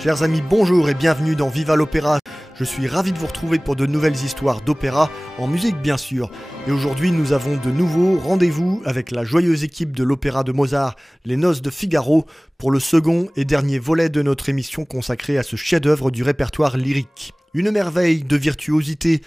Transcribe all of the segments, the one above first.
Chers amis, bonjour et bienvenue dans Viva l'Opéra. Je suis ravi de vous retrouver pour de nouvelles histoires d'opéra, en musique bien sûr. Et aujourd'hui, nous avons de nouveau rendez-vous avec la joyeuse équipe de l'Opéra de Mozart, Les Noces de Figaro, pour le second et dernier volet de notre émission consacrée à ce chef-d'œuvre du répertoire lyrique. Une merveille de virtuosité,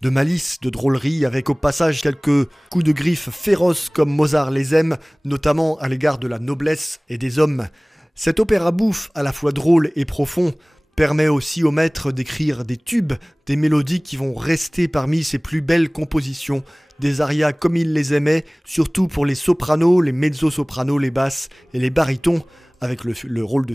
de malice, de drôlerie, avec au passage quelques coups de griffe féroces comme Mozart les aime, notamment à l'égard de la noblesse et des hommes. Cet opéra bouffe, à la fois drôle et profond, permet aussi au maître d'écrire des tubes, des mélodies qui vont rester parmi ses plus belles compositions, des arias comme il les aimait, surtout pour les sopranos, les mezzo-sopranos, les basses et les barytons, avec le, le rôle de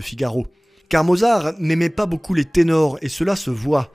Figaro. Car Mozart n'aimait pas beaucoup les ténors, et cela se voit.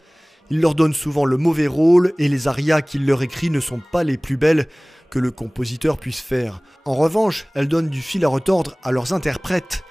Il leur donne souvent le mauvais rôle, et les arias qu'il leur écrit ne sont pas les plus belles que le compositeur puisse faire. En revanche, elles donnent du fil à retordre à leurs interprètes.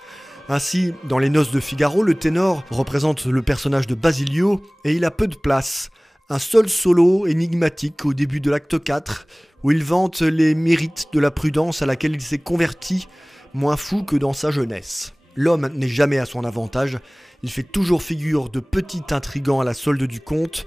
Ainsi, dans Les Noces de Figaro, le ténor représente le personnage de Basilio et il a peu de place. Un seul solo énigmatique au début de l'acte 4, où il vante les mérites de la prudence à laquelle il s'est converti, moins fou que dans sa jeunesse. L'homme n'est jamais à son avantage, il fait toujours figure de petit intrigant à la solde du comte,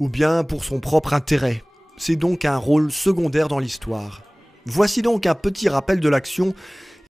ou bien pour son propre intérêt. C'est donc un rôle secondaire dans l'histoire. Voici donc un petit rappel de l'action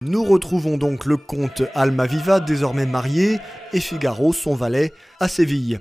nous retrouvons donc le comte Almaviva désormais marié et Figaro, son valet, à Séville.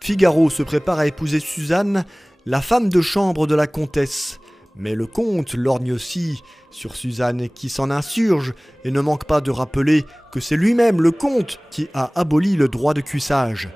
Figaro se prépare à épouser Suzanne, la femme de chambre de la comtesse. Mais le comte lorgne aussi sur Suzanne qui s'en insurge et ne manque pas de rappeler que c'est lui-même le comte qui a aboli le droit de cuissage.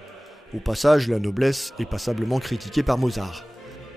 Au passage, la noblesse est passablement critiquée par Mozart.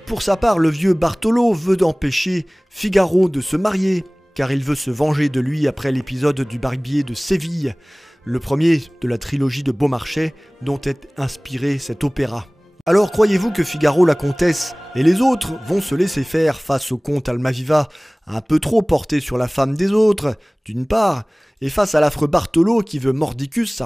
Pour sa part, le vieux Bartolo veut empêcher Figaro de se marier car il veut se venger de lui après l'épisode du barbier de Séville, le premier de la trilogie de Beaumarchais dont est inspiré cet opéra. Alors croyez-vous que Figaro, la comtesse et les autres vont se laisser faire face au comte Almaviva, un peu trop porté sur la femme des autres, d'une part, et face à l'affreux Bartolo qui veut mordicus sa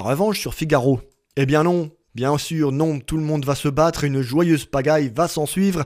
revanche sur Figaro? Eh bien non, bien sûr, non, tout le monde va se battre, une joyeuse pagaille va s'en suivre,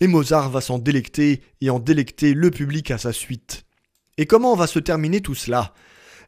et Mozart va s'en délecter et en délecter le public à sa suite. Et comment va se terminer tout cela?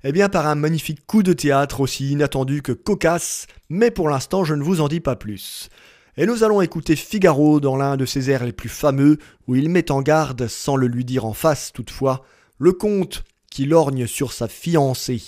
Eh bien par un magnifique coup de théâtre aussi inattendu que cocasse, mais pour l'instant je ne vous en dis pas plus. Et nous allons écouter Figaro dans l'un de ses airs les plus fameux, où il met en garde, sans le lui dire en face toutefois, le comte qui lorgne sur sa fiancée.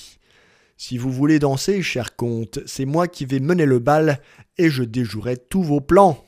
Si vous voulez danser, cher comte, c'est moi qui vais mener le bal, et je déjouerai tous vos plans.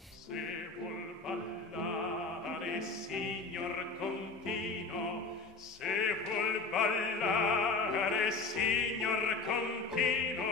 ballare signor contino.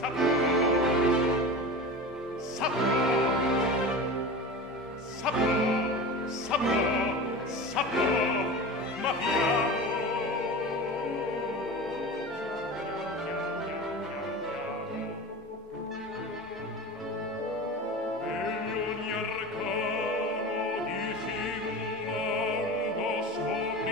Sappiamo, sappiamo.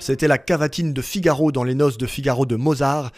C'était la cavatine de Figaro dans les noces de Figaro de Mozart.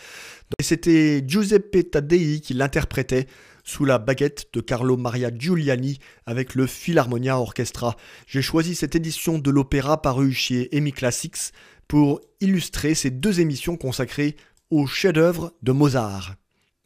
Et c'était Giuseppe Taddei qui l'interprétait sous la baguette de Carlo Maria Giuliani avec le Philharmonia Orchestra. J'ai choisi cette édition de l'opéra parue chez Emi Classics pour illustrer ces deux émissions consacrées au chef-d'œuvre de Mozart.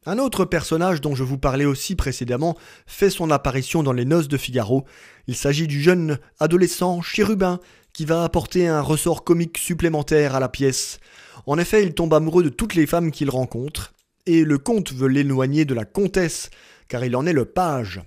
Un autre personnage dont je vous parlais aussi précédemment fait son apparition dans les noces de Figaro. Il s'agit du jeune adolescent Chérubin qui va apporter un ressort comique supplémentaire à la pièce. En effet, il tombe amoureux de toutes les femmes qu'il rencontre, et le comte veut l'éloigner de la comtesse, car il en est le page.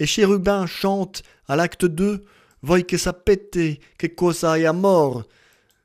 Et Chérubin chante à l'acte 2 Voi che sapete che cosa è amor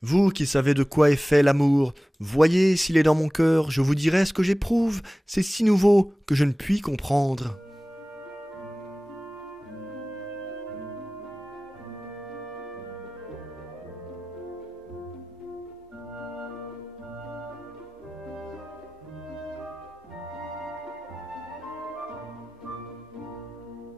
vous qui savez de quoi est fait l'amour, voyez s'il est dans mon cœur, je vous dirai ce que j'éprouve, c'est si nouveau que je ne puis comprendre.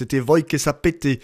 C'était Voi sapete,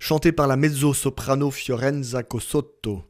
chanté par la mezzo-soprano Fiorenza Cosotto.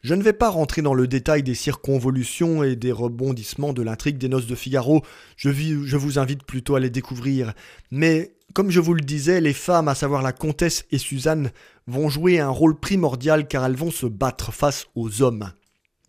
Je ne vais pas rentrer dans le détail des circonvolutions et des rebondissements de l'intrigue des Noces de Figaro, je, je, vous invite plutôt à les découvrir. Mais, comme je vous le disais, les femmes, à savoir la comtesse et Suzanne, vont jouer un rôle primordial car elles vont se battre face aux hommes.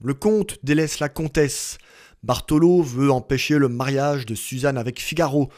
Le comte délaisse la comtesse. Bartolo veut empêcher le mariage de Suzanne avec Figaro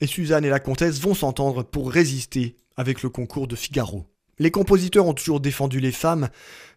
et Suzanne et la comtesse vont s'entendre pour résister avec le concours de Figaro. Les compositeurs ont toujours défendu les femmes,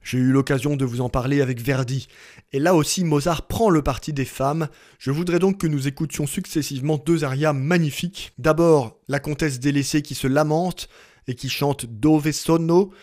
j'ai eu l'occasion de vous en parler avec Verdi, et là aussi Mozart prend le parti des femmes, je voudrais donc que nous écoutions successivement deux arias magnifiques. D'abord la comtesse délaissée qui se lamente et qui chante Dove sono,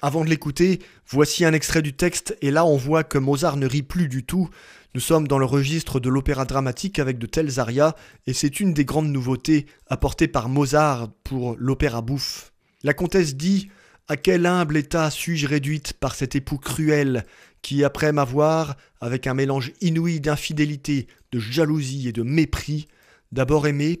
Avant de l'écouter, voici un extrait du texte, et là on voit que Mozart ne rit plus du tout. Nous sommes dans le registre de l'opéra dramatique avec de tels arias, et c'est une des grandes nouveautés apportées par Mozart pour l'opéra bouffe. La comtesse dit À quel humble état suis-je réduite par cet époux cruel, qui, après m'avoir, avec un mélange inouï d'infidélité, de jalousie et de mépris, d'abord aimé,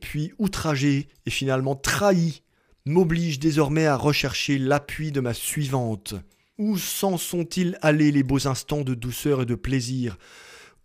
puis outragé, et finalement trahi, m'oblige désormais à rechercher l'appui de ma suivante. Où s'en sont-ils allés les beaux instants de douceur et de plaisir?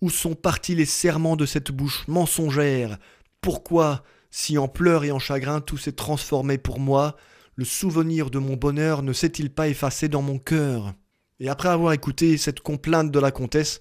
Où sont partis les serments de cette bouche mensongère? Pourquoi, si en pleurs et en chagrin tout s'est transformé pour moi, le souvenir de mon bonheur ne s'est-il pas effacé dans mon cœur? Et après avoir écouté cette complainte de la comtesse,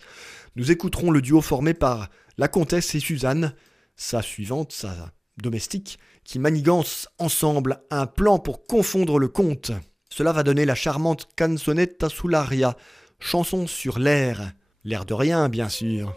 nous écouterons le duo formé par la comtesse et Suzanne, sa suivante, sa domestique, qui manigance ensemble un plan pour confondre le comte. Cela va donner la charmante canzonetta sull'aria, chanson sur l'air. L'air de rien, bien sûr.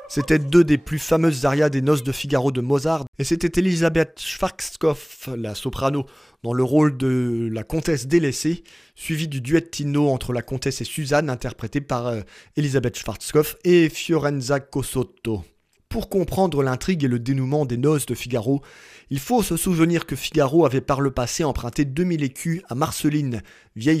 C'était deux des plus fameuses arias des Noces de Figaro de Mozart, et c'était Elisabeth Schwarzkopf, la soprano, dans le rôle de la comtesse délaissée, suivi du duettino entre la comtesse et Suzanne, interprété par euh, Elisabeth Schwarzkopf et Fiorenza Cosotto. Pour comprendre l'intrigue et le dénouement des noces de Figaro, il faut se souvenir que Figaro avait par le passé emprunté 2000 écus à Marceline, vieille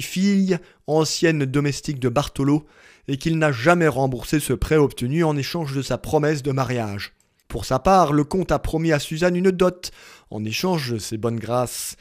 fille, ancienne domestique de Bartolo, et qu'il n'a jamais remboursé ce prêt obtenu en échange de sa promesse de mariage. Pour sa part, le comte a promis à Suzanne une dot, en échange de ses bonnes grâces,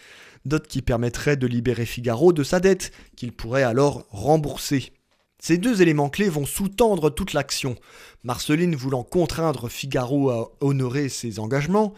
dot qui permettrait de libérer Figaro de sa dette, qu'il pourrait alors rembourser. Ces deux éléments clés vont sous-tendre toute l'action, Marceline voulant contraindre Figaro à honorer ses engagements,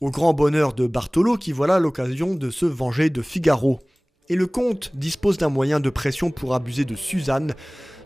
au grand bonheur de Bartolo qui voilà l'occasion de se venger de Figaro. Et le comte dispose d'un moyen de pression pour abuser de Suzanne,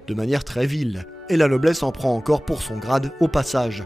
de manière très vile, et la noblesse en prend encore pour son grade au passage.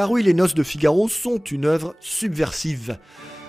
Car oui, les noces de Figaro sont une œuvre subversive.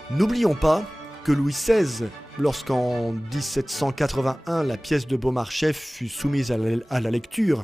N'oublions pas que Louis XVI, lorsqu'en 1781 la pièce de Beaumarchais fut soumise à la lecture,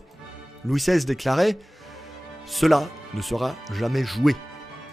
Louis XVI déclarait cela ne sera jamais joué.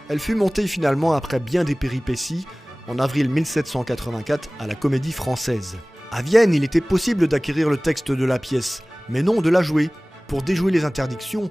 Elle fut montée finalement après bien des péripéties en avril 1784 à la Comédie Française. À Vienne, il était possible d'acquérir le texte de la pièce, mais non de la jouer. Pour déjouer les interdictions,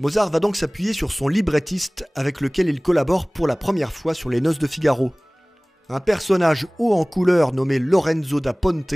Mozart va donc s'appuyer sur son librettiste avec lequel il collabore pour la première fois sur les Noces de Figaro. Un personnage haut en couleur nommé Lorenzo da Ponte,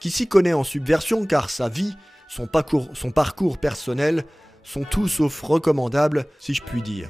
qui s'y connaît en subversion car sa vie, son parcours, son parcours personnel sont tout sauf recommandables, si je puis dire.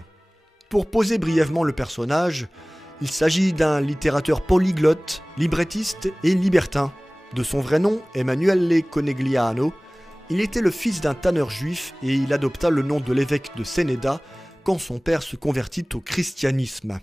Pour poser brièvement le personnage, il s'agit d'un littérateur polyglotte, librettiste et libertin. De son vrai nom, Emanuele Conegliano, il était le fils d'un tanneur juif et il adopta le nom de l'évêque de Sénéda quand son père se convertit au christianisme.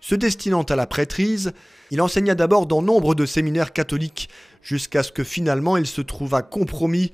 Se destinant à la prêtrise, il enseigna d'abord dans nombre de séminaires catholiques jusqu'à ce que finalement il se trouva compromis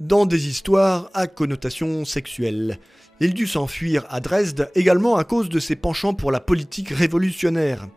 dans des histoires à connotation sexuelle. Il dut s'enfuir à Dresde également à cause de ses penchants pour la politique révolutionnaire.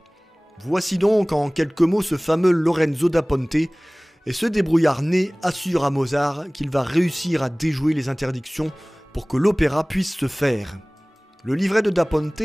Voici donc en quelques mots ce fameux Lorenzo da Ponte, et ce débrouillard né assure à Mozart qu'il va réussir à déjouer les interdictions pour que l'opéra puisse se faire. Le livret de Da Ponte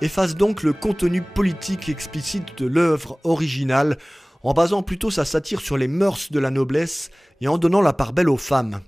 efface donc le contenu politique explicite de l'œuvre originale en basant plutôt sa satire sur les mœurs de la noblesse et en donnant la part belle aux femmes.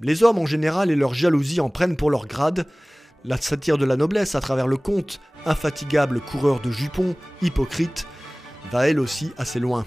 Les hommes en général et leur jalousie en prennent pour leur grade, la satire de la noblesse à travers le conte, infatigable coureur de jupons, hypocrite, va elle aussi assez loin.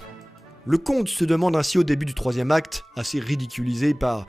Le comte se demande ainsi au début du troisième acte, assez ridiculisé par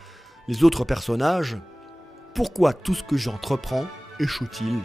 les autres personnages, pourquoi tout ce que j'entreprends échoue-t-il?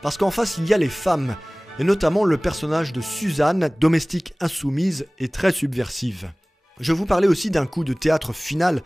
Parce qu'en face il y a les femmes, et notamment le personnage de Suzanne, domestique insoumise et très subversive. Je vous parlais aussi d'un coup de théâtre final.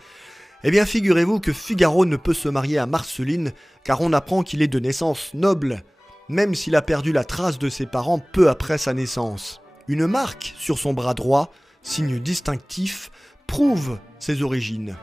Eh bien figurez-vous que Figaro ne peut se marier à Marceline car on apprend qu'il est de naissance noble, même s'il a perdu la trace de ses parents peu après sa naissance. Une marque sur son bras droit, signe distinctif, prouve ses origines.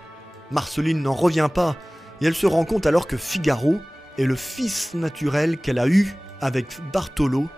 Marceline n'en revient pas, et elle se rend compte alors que Figaro est le fils naturel qu'elle a eu avec Bartolo,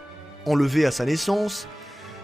enlevé à sa naissance,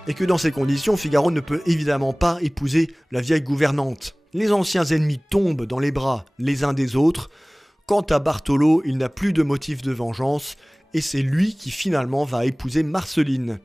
et que dans ces conditions, Figaro ne peut évidemment pas épouser la vieille gouvernante. Les anciens ennemis tombent dans les bras les uns des autres. Quant à Bartolo, il n'a plus de motif de vengeance, et c'est lui qui finalement va épouser Marceline.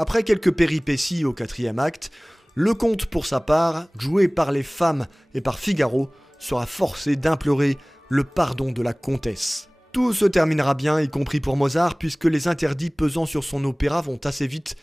Après quelques péripéties au quatrième acte, le comte pour sa part, joué par les femmes et par Figaro, sera forcé d'implorer le pardon de la comtesse. Tout se terminera bien, y compris pour Mozart, puisque les interdits pesant sur son opéra vont assez vite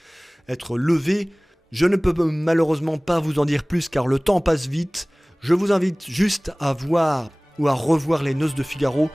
être levés. Je ne peux malheureusement pas vous en dire plus car le temps passe vite. Je vous invite juste à voir ou à revoir les noces de Figaro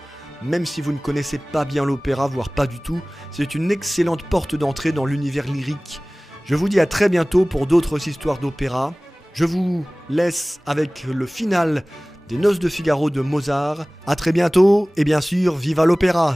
même si vous ne connaissez pas bien l'opéra, voire pas du tout, c'est une excellente porte d'entrée dans l'univers lyrique. Je vous dis à très bientôt pour d'autres histoires d'opéra. Je vous laisse avec le final des Noces de Figaro de Mozart. A très bientôt et bien sûr, viva l'opéra